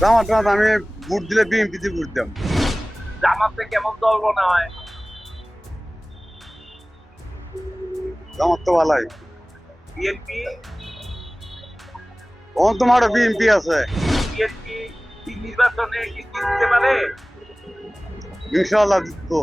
জামাত আমি ভোট দিলে বিএনপিতে ভোট দিতাম জামাতে কেমন দল মনে হয়? জামাত তো ভালোই। বিএনপি তোমার বিএনপি আছে। বিএনপি কি নির্বাচনে কি জিততে পারে? ইনশাল্লাহ তো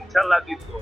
ইনশাল্লাহ জিতবো।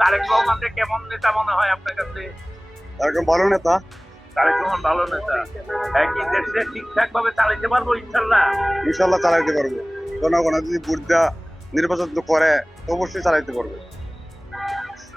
তারেক রহমানকে কেমন নেতা মনে হয় আপনার কাছে? এরকম ভালো নেতা। তারেক রহমান ভালো নেতা। কি দেশে ঠিকঠাক ভাবে চালাইতে পারব ইনশাল্লাহ? ইনশাল্লাহ চালাইতে পারব। জনগণ যদি ভোট দেওয়া নির্বাচন তো করে অবশ্যই চালাইতে পারবে।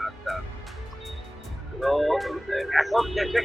আচ্ছা। তো এখন দেশে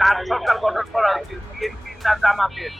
কার সরকার গঠন করা উচিত বিএনপি না জামাতের?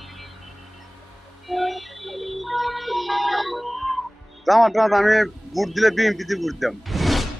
জামাত আমি ভোট দিলে বিএনপিতে ভোট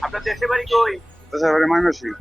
আপনার দেশে বাড়ি কই? তাছাড়া মাইনসিং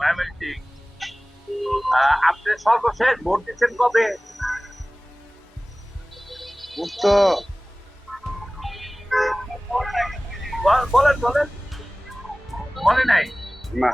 ময়মনসিং আহ, আপনি সর্বশেষ ভোট দিচ্ছেন কবে? তো বল- বলেন বলেন। মনে নাই? না।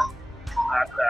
আচ্ছা।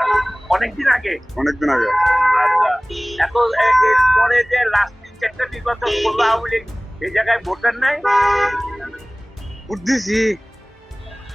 অনেকদিন আগে? অনেকদিন আগে। আচ্ছা। এখন পরে যে লাস্ট তিন চারটা নির্বাচন করল আওয়ামী লীগ এই জায়গায় ভোটার নাই? ভোট দিছি।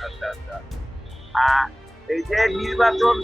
আচ্ছা আচ্ছা। আহ, এই যে নির্বাচন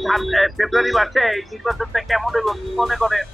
ফেব্রুয়ারি মাসে এই নির্বাচনটা কেমন হইব, কি মনে করেন?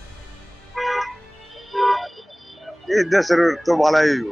এই দেশের তো ভালোই হইব।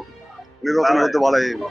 নির্বাচন হয়তো তো ভালোই হইব।